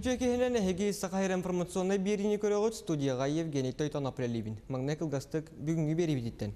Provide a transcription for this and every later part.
Күтө кехенен әхеге сақайыр информационный беріне көріғыт студияға Евгений Тойтон апрелибін. Маңна кылгастык бүгінгі бері бедеттен.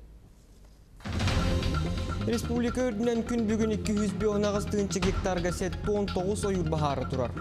Республика өрдінен күн бүгін 200 бион ағыстығынчы гектарға сет 19 ойыр бахары тұрар.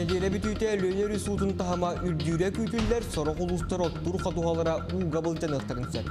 Неделе бүтүйте лөнер үсудын тахама үрдүйрек күйтілдер сорық ұлыстар оттур қатуғалара уға бұлжан ықтарын сәт.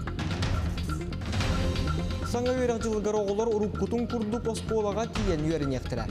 Саңа өйрақ жылғар оғылар ұрып құтын күрді қоспуылаға тиен үйерін ектірі.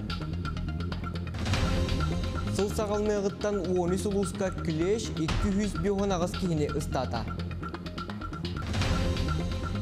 Сыл сағалны ғыттан 13 ұлысқа күлеш 200 биоған ағыз кейіне ұстата.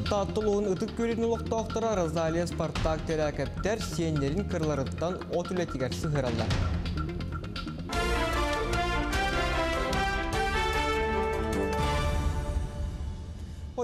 Таттылуын ұтып көрін ұлықтақтыра Розалия Спартак тәрәкәптер сенлерін кырларыттан от үлетігер сығыралар.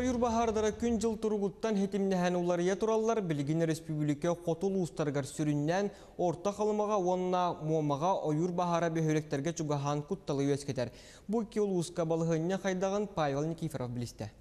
Ойыр бахардара күн жыл тұрғыттан хетімнәһән улария тураллар Білгін Республика қотыл ұстарғар сүріннән орта қалымаға онна момаға ойыр бахара бөхөлектерге чугахан күтталы өскетер. Бұл ке ол ұсқа балығынна қайдаған Павел Никифоров білісті.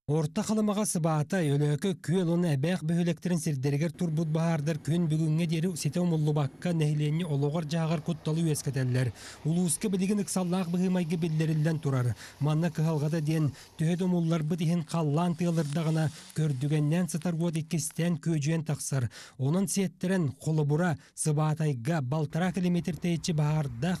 Орта қалымаға сыбаата өлөкө күөл оны әбәқ бөхөлектерін сирдергер турбут баардар күн бүгүнгө дери сите умуллу бакка нехиленни ологор жаагар кутталы үескетеллер. Улууска билигин ыксаллаах быхымайгы биллерилден турар. Манна кыхалгада диен төһөд умуллар бытиһин қаллан тыылырдагана көрдүгеннен сытар гуот иккистен көжүен таксар. Онун сиеттерен холобура сыбаатайга балтара километр тейчи баардах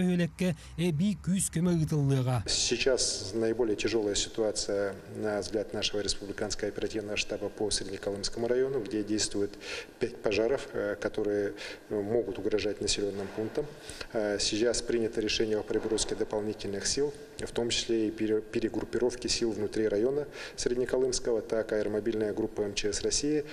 бөхөлекке эби күз көмө ытыллыга. Сейчас наиболее тяжелая ситуация, на взгляд нашего республиканского оперативного штаба по Среднеколымскому району, где действует пять пожаров, э, которые э, могут угрожать населенным пунктам. Э, Сейчас принято решение о переброске дополнительных сил, в том числе и пере- перегруппировки сил внутри района Среднеколымского, так аэромобильная группа МЧС России,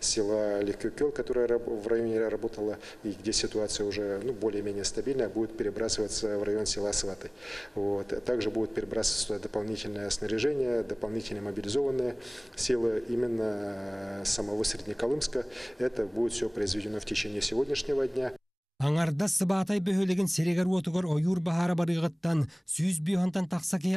села Легкюкел, которая в районе работала и где ситуация уже ну, более-менее стабильная, будет перебрасываться в район села Сваты. Вот. Также будет перебрасываться дополнительное снаряжение, дополнительные мобилизованные силы именно э, самого Среднеколымска. Это будет все произведено в течение сегодняшнего дня. Аңарда сыбаатай бөхөлеген серегер отугар ойур бахара барыгыттан сүүз бүйхантан тақсаке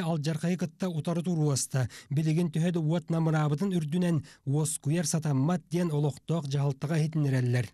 алжарқайы кытта утары туруаста билеген төһөді уат намырабытын үрдүнен уос куяр сатаммат диен олоқтоқ жалтыға хетинереллер.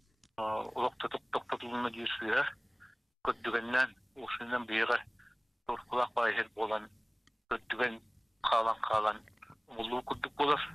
улакта токтотулуна дүйсүя көттүгеннен ушунан быйыга туркулак байхер болан көттүген каалан каалан улуу курдук болар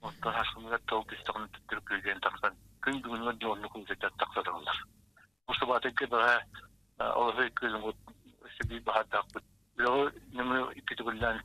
онтон ашымда топ истигин түттүрүп күйген таксан күн бүгүнгө жонну күнзетет таксадылар كبرها أوفي كل سبيل بحد داقود لو نمو إكتب لان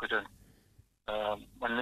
كتن من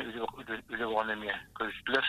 إذا وغنمي كتن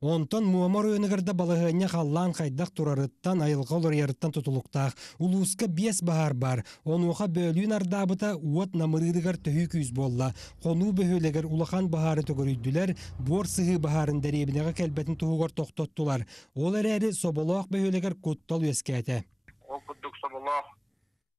Онтон муамар өөнігірді балығыня қаллан қайдақ турарыттан айылға олар ярыттан тұтылықтақ. Улуыска бес бағар бар. Онуға бөлүүн ардабыта уат намырырыгар төхі күйіз болла. Қону бөхөлегер улахан бағары төгөрүйділер, бор сығы бағарын дәребінеға кәлбетін туғығар тоқтоттулар. Ол әрі соболоқ бөхөлегер куттал өскәті. ол курдук соболох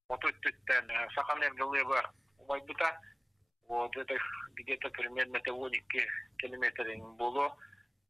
отуттуттан сахан эмдылы бар убайбыта вот это где-то примерно того километрин болу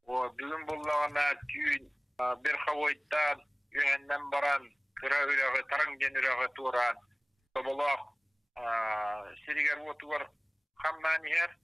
вот бүгүн буллагана түйүн берхавойттан үйәннен баран кыра үрәгы тарың ден үрәгы туран соболох сиригер отугар хамманихер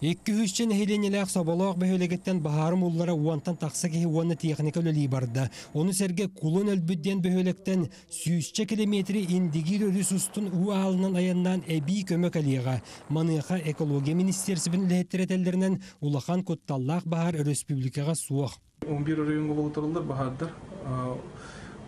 Икки хүшчен хеленелек соболоқ бөхөлегеттен бахарым уллара уантан тақса кеһи уанна техника өлі барды. Оны серге кулун өлбүдден бөхөлектен сүйісче километри индигир өрүс устун у алынан аяннан эби көмөк алиға. Маныха экология министерсибин лехеттеретелдеринен улахан котталлах бахар республикага суох. 11 районга болотурулар бахаддар.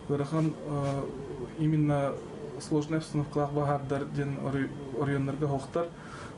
Ырахан именно сложная обстановкалах бахаддар ден районнарга хохтар.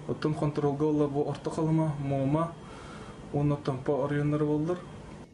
Оттон контролга олар бу орта калыма, мома, оннотон по районнар болдыр.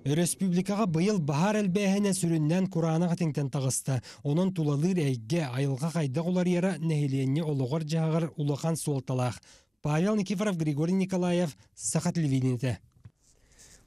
Республикага быйыл бахар әлбәһенә сүрүннән Курана хатиңтен тагыста. Онон тулалыр әйге айылга кайда олар яра нәһиленне ологор жагыр улахан суолталах. Павел Никифоров, Григорий Николаев, Сахат Львините.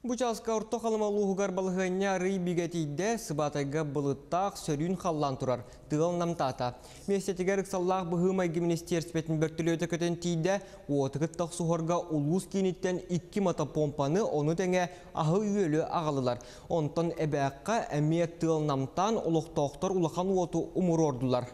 Бучаска орто қалыма луғығар балығыня рый бігетейді сыбатайға бұлыттақ сөрін қаллан тұрар, тығыл намтата. Местетігер ықсаллақ бұғымай министерспетін бөртілеуді көтен тейді, отығыттақ суғырға улус кенеттен икки мата помпаны оны тәңе ағы үйелі ағалылар. Онтан әбәққа әме тығыл намтан ұлықтақтар улахан оту умыр ордылар.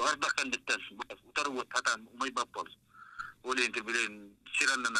Арда кандиттен утар вот татан умай баппол. Олен билен сираннан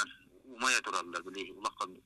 умая тураллар биле улаккан.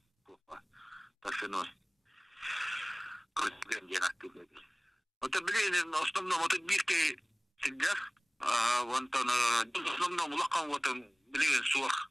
Это, блин, в основном, вот бирки всегда, а вон там, в основном, лакан вот, блин, суах.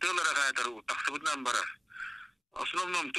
Tığlara kadar taksıbından bara. В основном.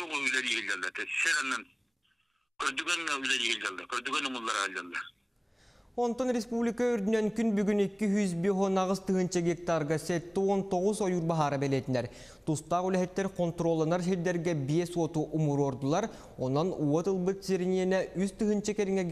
Көрдіген ұмыллары елдерді. Онтон республика үрдінен күн бүгін 200 бихо нағыз тығынча гектарға сетті 19 ойыр бахара белетінер. Тустақ үләхеттер контролынар жердерге 5 оту умур ордылар, онан уот ылбыт зерінені үз тығынча керіңе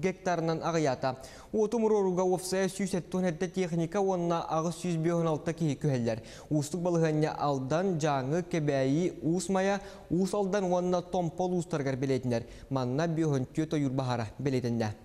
гектарынан ағыята. Уот умур оруға офсая сүйсеттон әдді техника онна ағыз 100 бихон алта кейі көхелер. Устық балығanya алдан жаңы кебәйі усмая, ус алдан онна томпол устаргар белетінер. Манна бихон төт ойыр бахара белетінер.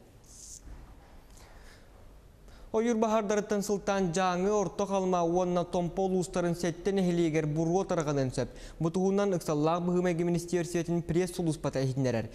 Ойыр бахардарыттан сылтан жаңы орто қалма уонна томпол устарын сеттен эхилегер буру тарғанын сөп. Бұтығынан ықсаллақ бұғымайғы министерсиятин пресс улус бата ehidinерер.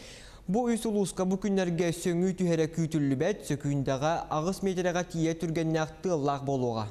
Бу үс улуска бу күннерге сөңі түйері күйтүлі бәт, сөкүйіндіға ағыс метреға тие түргеннәқті лақ болуға.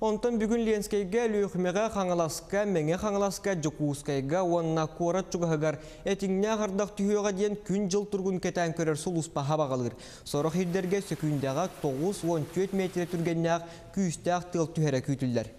Онтон бүгін Ленскайга лүйхмеға қаңыласқа, мәңе қаңыласқа жүкуыскайга онна корат чуғығар әтіңне ғардақ түйеға ден күн жыл тұрғын кетен көрер сұл ұспаға бағалыр. Сорық хилдерге сөкүйіндіға 9-14 метр түргеннәқ күйістәқ тыл түйері күйтілдер.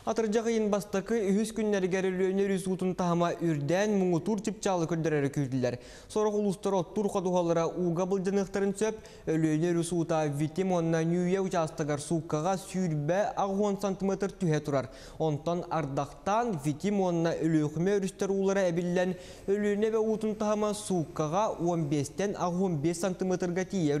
Атыржағы ен бастықы үхіз күннергер өлөнер үзутын тахама үрден мұңытур чипчалы көрдірері күйтілдер. Сорық ұлыстар оттур қадуғалыра уға бұлдынықтарын сөп, өлөнер үзута витим онна нүйе участығар суққаға сүйірбә ағуан сантиметр түйе тұрар. Онтан ардақтан витим онна өлөқіме өрістер улары әбіллән өлөне бә утын тахама суққаға 15-тен ағуан 5 сантиметрға тие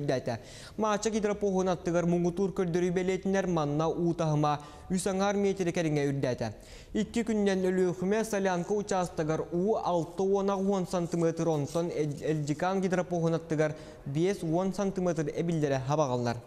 үрдәті. Мача гидропоғын аттығар мұңытур көрдірі белетінер манна утахыма үсаңар метрі кәріңе үрдәті. Икки күннен өліғіме солянка участығар у 6-10 сантиметр онтон әлдікан гидропоғынаттығар 5-10 сантиметр әбілдері хабағалар.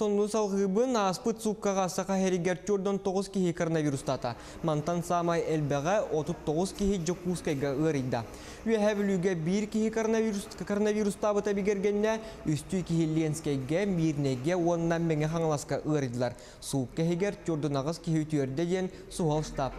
Сонну салғыбын аспыт суккаға сақа херигер чордон 9 кихи коронавирустата. Мантан самай әлбәға 39 кихи жокускайга ырыйда. Үйәһәбілуге бір кихи коронавирус табыта бігергенне үсті кихи ленскайге мирнеге оннан мәңе хаңласка ырыйдылар. Сукка хегер чордон ағыз кихи түйерде ден суғал штаб.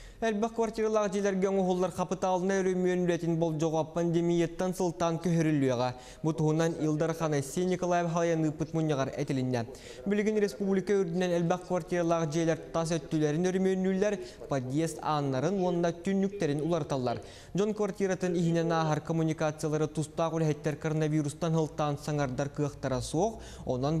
Әлбәқ квартиралағы желерге оңғылар қапыталына өрімген үлетін бол жоға пандемияттан сылтан көхірілуіға. Бұтығынан Илдар Хана Сен Николаев Халаян ұпыт мұнығар әтілінне. Білген республика үрдінен әлбәқ квартиралағы желер тас өттілерін өрімген үлер подъезд аннарын, онына түнніктерін уларталар. Жон квартиратын ихінен ағар коммуникациялары тұстақ үләйттер коронавирустан хылтан саңардар кықтара соқ, онан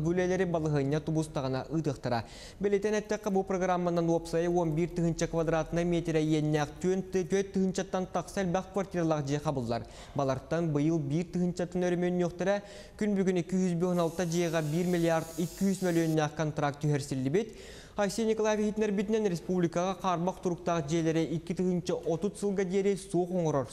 бүлелері балығыня тубустағына ұдықтыра. Білетен әттіқі бұл программанан опсайы 11 түгінші квадратына метре еннәк түйін түгіншаттан тақсәл бәқ квартиралақ же қабылдар. Баларттан бұйыл 1 түгіншаттан өрімен өқтірі күн бүгін 216 жеға 1 миллиард 200 миллионнақ контракт түйерсілі бет, Айсен Николаев Хитнер битнен республикаға қарбақ тұрықтағы желері 2 түгінші 30 сылға дері суық оңырар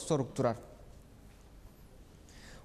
сорық тұрар.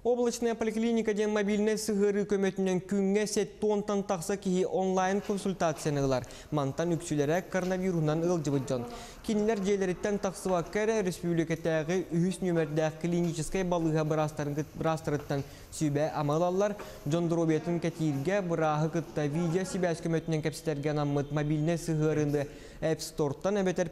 Облачная поликлиника ден мобильный сығыры көметінен күнге сет тонтан тақса кейі онлайн консультациянығылар. Мантан үксілері коронавирунан ылжыбы жон. Кинилер желеріттен тақсыва кәрі республикатағы үхіс нөмірдәқ клиническай балыға бірастырыттан сүйбә амалалар. Жон дробетін кәтирге бұрағы күтті видео сибәс көметінен кәпсітерген аммыт мобильный сығырынды App Store'тан әбетер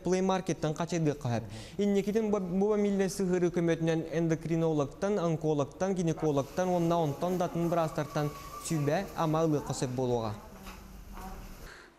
Play Market'тан қачайды қағып. Иннекетін бұл милле сығыры көметінен эндокринологтан, онкологтан, гинекологтан, онна онтан датын бірастартан сүйбә амалы қосып болуға.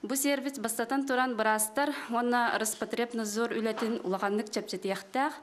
Бу сервис бастатан туран барастар, онна Роспотребнадзор үлетін улағанлык чәпчетияқтақ,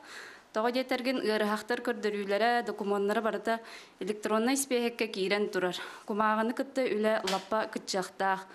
Тоғы детерген ырахақтар көрдірүлері документтары барыта электронный спехекке киирен турар. Кумағаны кытты үлі лаппа кытчақтақ.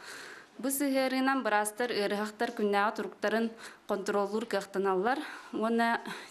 Бу сыһырынан барастар ырахақтар күннәға туруктарын контроллур кыхтаналлар, оны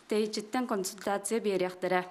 тейчиттен консультация берияқтыра.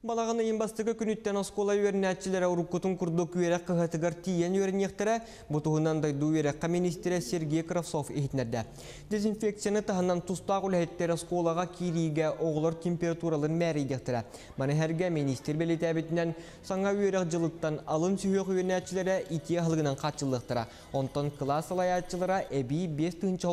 Балағаны ембастығы күніттен оскола үйернәтчілері ұрыққытын күрді күйерек қығатығар тиен үйернектері бұтығынан дайду үйерекқа министері Сергей Кравцов ехетнерді. Дезинфекцияны тағынан тұстақ үләйттері осколаға кириге оғылар температуралын мәрейдектірі. Маны әрге министер белеті әбетінен саңа үйерек жылыттан алын сүйек үйернәтчілері итие ғылығынан қатшылықтыра. Онтан класс алаятчылара әбі 5 түнчі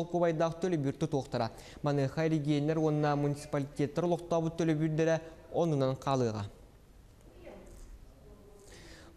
холқубайдақ төлі бүрті тоқтыра. Маны хайригенер онна муниципалитеттер лоқтабы төлі бүрдері онынан қалыға.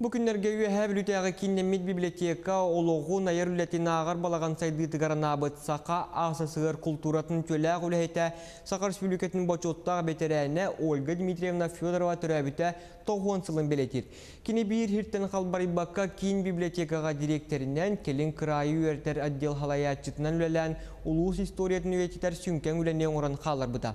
Бу күннерге үйәһә бүлүтәгә киннемит библиотека олоғу найыр үләтин ағар балаған сайды тыгаранабыт сақа аса сығыр культуратын төләг үләйті Сақар Республикатын бочоттағы бетерәне Ольга Дмитриевна Федорова түрәбіті тоғуын сылын белетир. Кини бир хирттен қалбарибаққа кин библиотекаға директоринен келин крайы үйертер отдел халаятчытынан үләлән улус историятын үйетитер сүнкен үләне оңыран қалар бұда.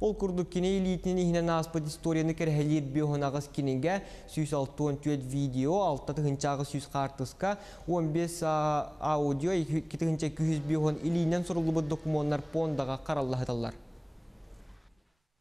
Ол күрдік кини илитінен ихінен аспыт историяны кәрхелер биохонағыз кининге 164 видео, 6 тыгынчағы 100 қартысқа, 15 а, аудио, 2 тыгынча 200 биохон илинен сұрылы документар пондаға қараллахыталар.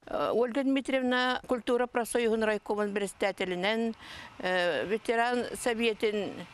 Э, Ольга Дмитриевна культура просоюгын райкомын председателінен, э, ветеран советин э,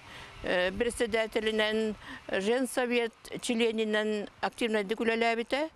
председателінен, жен совет членінен активнайды күләләбіті.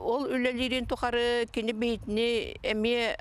Ол үләлерін тұқары кені бейтіні әме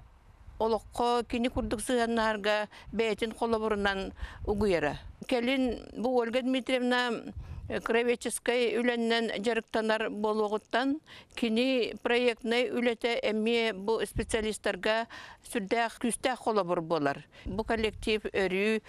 олыққа кені күрдік сығаннарға бәйтін қолабырынан ұғыйыры. Келін бұл Ольга Дмитриевна Кровеческой үләннән жарыктанар болуғыттан кини проектный үләте әме бу специалистларга сүрдәк күстә холобур болар. Бу коллектив өрү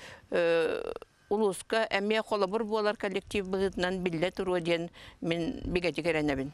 улуска әме холобур болар коллектив быгытнан билле туру ден мен бигәти керәнәбин.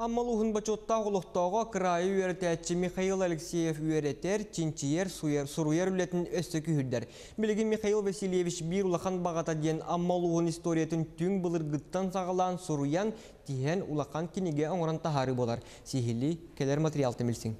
Аммалуғын бачотта ғылықтауға қырайы үйертәтші Михаил Алексеев үйеретер, чинчиер, суруер үлетін өсті күйірдер. Білген Михаил Васильевич бір улахан бағата ден аммалуғын историятын түң бұлырғыттан сағылан суруян тиген улахан кенеге оңыран тахары болар. Сихили келер материал темілсің.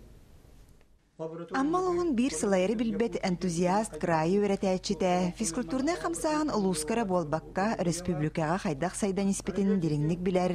Аммалуғын бір сылайры білбет энтузиаст крайы өретәчіті, физкультурны қамсағын ұлускара болбаққа республикаға қайдақ сайдан испетін дереңнік білер.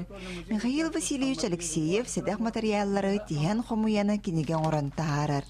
Михаил Васильевич Алексеев седақ материаллары тиген қомуяны кенеген оран тағарар.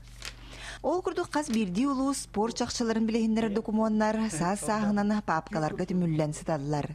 Ол күрдік қаз бірді ұлу спорт жақшыларын білегіндер документтар саз сағынан папкаларға түміллән сытадылар.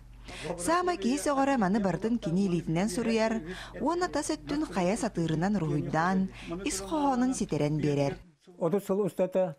Сама кейс оғара маны бардын кини илитинен суруяр, уон атас өттүн қая сатырынан руйдан, ис хоғонын сетерен берер. Отыз сыл устата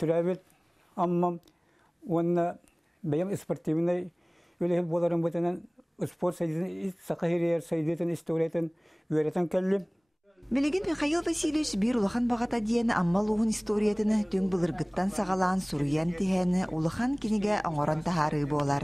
түрәбет аммам, онна бәйім спортивный үлехіл боларын бұтынан спорт сайдетін, сақа херер сайдетін, историятын үйәретін кәллім. Билигин Михаил Васильевич бир улахан багата диен аммал угун историятыны түң былыргыттан сагалаан суруян тиһәне улахан киниге оңорон тахары болар.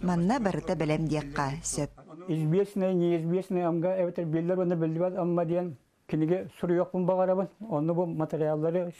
Манна барыта белем диякка сөп. Известный, неизвестный амга эветер биллер оны билдибат амма диен киниге суруяқпын багарабын. Оны бу материаллары.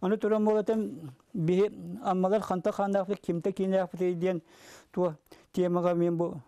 Аны туран болатым бихи аммалар ханта диен темаға мен бу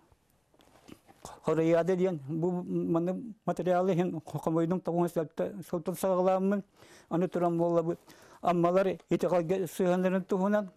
Хораяды диен бу маны материалы хен хокомойдун табуын сәлтә сылтын сагаламын. Аны туран болла бу аммалар итегалга сыганларын туһунан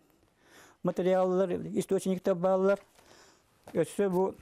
материаллар источникте баллар. Өсө бу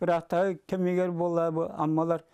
биракта кемигер болла аммалар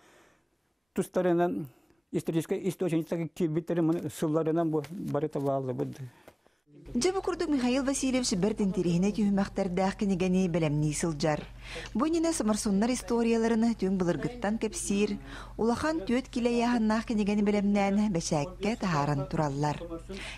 тустарынан исторический источниктеги кибиттери сылларынан бу барыта баллы бу. Жабы Михаил Васильевич берден тирихине түймәктәрдәк кенегәни белемни сылжар. Бу нине самарсуннар историяларыны түң былыргыттан кепсир, улахан төт килә яһаннах кенегәни белемнән бәшәккә тахаран тураллар.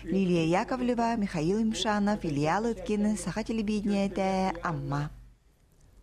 Лилия Яковлева, Михаил Имшанов, филиал өткені Саха телевидениеде Амма.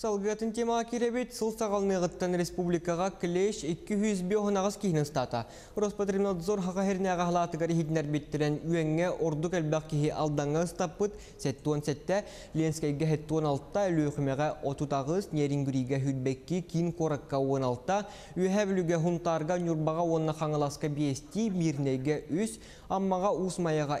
Салгатын тема керебет сыл сағалныгыттан республикаға клеш 200 биохынағыз кейінін стата. Роспотребнадзор хақа херіне ағалатығары хиднер беттірен үйенге орду кәлбәк кейі алдаңы стаппыт сәттуан сәтті Ленскайға хеттуан алтта үліқімеға отутағыз нерингүріге хүлбекки кин коракка уын алтта үйәе бүліге хунтарға нүрбаға онна қаңыласқа бейсті мирнеге үс аммаға усмаяға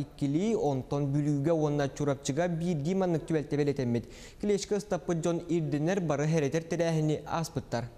иккили онтон бүліге онна чурапчыға бір диманнык түбәлте белетеммет. Клешкі стаппыт жон ирдінер бары херетер тірәхіні аспыттар.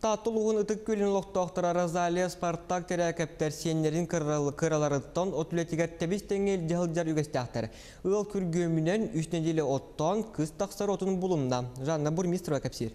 Татылуғын ұтық көлін лоқтоқтыра Розалия Спартак тәрәкәптер сенерін кыраларыттан отулетігер тәбіз тәңел жығылжар үгестәқтер. Үл күргөмінен үш неделі оттан кыз отын бұлымда. Жанна Бурмистрова кәпсер.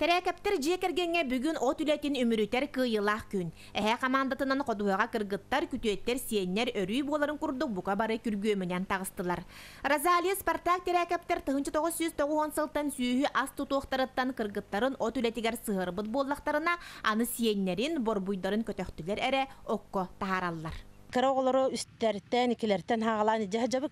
Тәрәкәптер жекергенге бүгін от үләтін өмірітер кыйылақ күн. Әхә командатынан қодуға кыргыттар күтөттер сиеннер өрүй боларын күрдік бұқа бары күргөмінен тағыстылар. Розалия Спартак тәрәкәптер 1990 сылтан сүйі ас тұтуқтарыттан кыргыттарын от үләтігер сығырбыт боллақтарына аны сиеннерін борбуйдарын көтөқтілер әрі оқко тахараллар. Кара оголоро үсттерттен, икилерттен хагалан иже жабы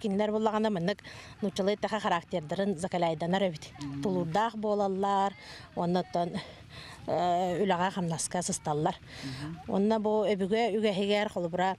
кинилер буллагана мынык нучылы таха характердерин закаляйданар эбит. Тулурдах болаллар, оннотон үлага хамнаска сысталлар. Онна бу эбүгө үгәһигәр холбура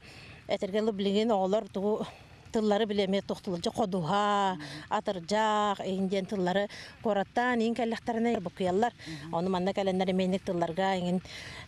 этергеле билген оголор тугу тыллары билеме тохтулunca кодуха, атыржак, инден тыллары кораттан ин кәлләхтәренә букыяллар. Аны манна кәләннәр менек тылларга, ин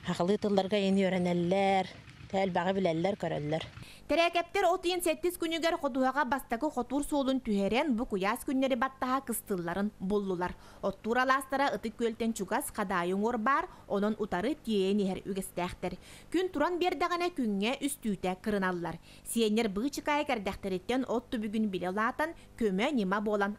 хакылы тылларга ин өйрәнәлләр, тәл багы биләлләр, көрәлләр. Тәрәкәптер отыйын сәттіз күнігер қодуаға бастағы қотур солын түхерен бұ куяс күннері баттаға кыстылларын боллулар. Оттур аластара ытык көлтен чугас қадайың ор бар, onun утары тиен ехер үгістәқтір. Күн туран бердағана күнге үстүйті кырыналлар. Сиенер бұғы чықай кәрдәқтереттен отты бүгін біле латын көмі нема болан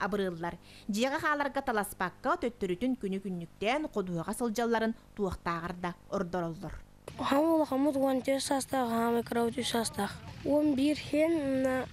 абырыллар. Жеға қаларға таласпаққа төттірітін күні күнніктен қодуаға сылжаларын туақтағырда ордороллар. Хамыл хамут гонте састах, хамы краути састах. Он бир хен на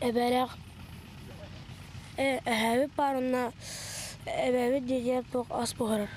эберек эһәбе парына эбәбе дедер ток ас бухар.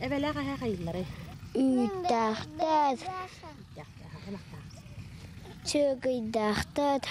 Эбеләгә һә хайыллары. Үтәхтәт. Чыгыйдахтат.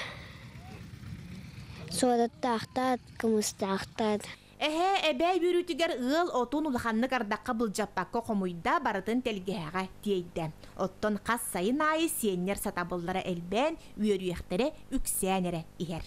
Содаттахтат, кымыстахтат. Эһе эбәй бүрүтүгер ыл отун улаханны кардакка былжаппакка комуйда барытын телгеһага тиейдэ. Оттон кас сайын айы сиеннер сатабыллара элбен үөрүөхтере үксәнере ихер.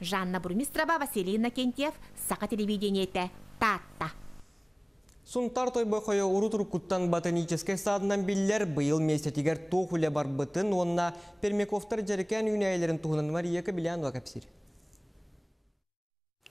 Жанна Бурмистрова, Василий Накентьев, Сака телевидениете, Татта. Сунтар тойбой қойы уру туркуттан ботанический садынан биллер быйыл месетигер тохуле бар бытын, онна пермековтар жеркен үйнәйлерін туғынан Мария Кабилянова кәпсір.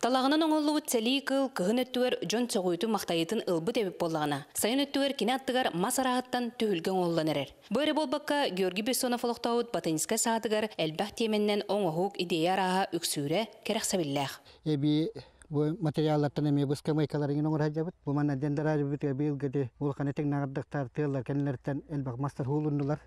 Талағынан оңылы үтсәлі кыл кығын өттігер жон соғуйты мақтайытын ылбы дебіп болағына. Сайын өттігер кені аттығар масарағыттан түйілген олан әрер. Бөрі болбаққа Георгий Бессонов олықтауыт ботаническа саатығар әлбәқ теменнен оңығук идея араға үксүүрі керек сабилләқ. Эби бу материаллардан эми бу скамейкаларын оңор хажабыт. Бу мана дендераж бит бил геде ул каны тең нагырдыктар тыйлар кенлерден элбак мастер хулундулар.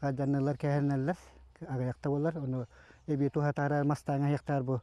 Аданнылар кәһәннәләр. Агаяқта болар. Оны эби туха тара мастаңа яктар бу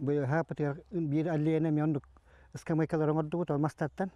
бу хапытыр бир аллеяна мен скамейкалар оңорду бут мастаттан.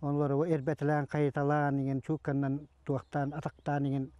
Онлар эрбетлән кайталан деген чукканнан туактан атактан деген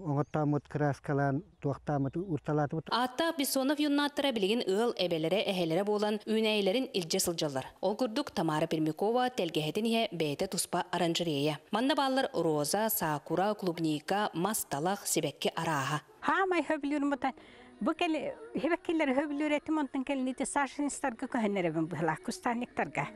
оңоттамыт краскалан туактамыт урталатыбыт. Атта Бессонов юннаттыра билген ыл эбелере эхелере болан үнәйлерин илже сылжалар. Ол күрдүк Тамара Пермякова телгехетин ihe бейте туспа оранжерея. Манна баллар роза, сакура, клубника, масталах, себекке араха. Хамай хөблүр мутан. Бу кел хебеккелер хөблүр этим онтан келнити сашинстарга көһөннеребин была кустанниктарга.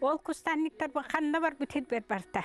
Ол кустанниктар бу ханна бар бутет бер барта.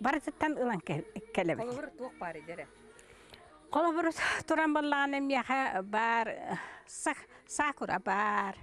Барытан ылан келебек. Колобур тук бар идере. Колобур туран балланым яха бар сакура бар.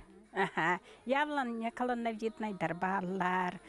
Яллан якалан навжитнайдар баллар.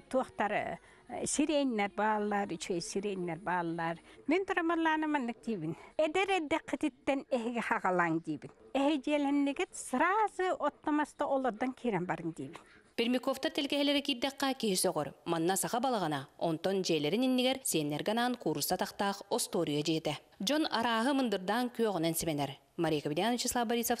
Туактар сиреннер баллар, үчөй сиреннер баллар. Мен турамалланым анныктибин. Эдер эдде кытыттен эһиге хагалаң дибин. Эһи желеннигет сразу оттамаста олардан кирен барын дибин. Пермиковтар телгәһеләре киддәккә киһисөгөр. Манна саха балагана. Онтон җәйләрен иннигер сеннерганан курса тахтах остория җете. Джон арагы мындырдан көөгөнен сибенер. Мария Вячеслав Борисов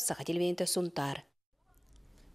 саха телевидениете сунтар.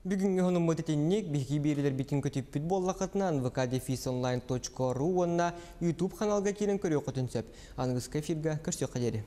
Бүгінгі ғының мұтетіннек бігі берілер бітін көтіп футбол лақытынан vkdefisonline.ru онна YouTube каналға келін көрі оқытын сөп. Аңыз кәфирға көрсе қадері.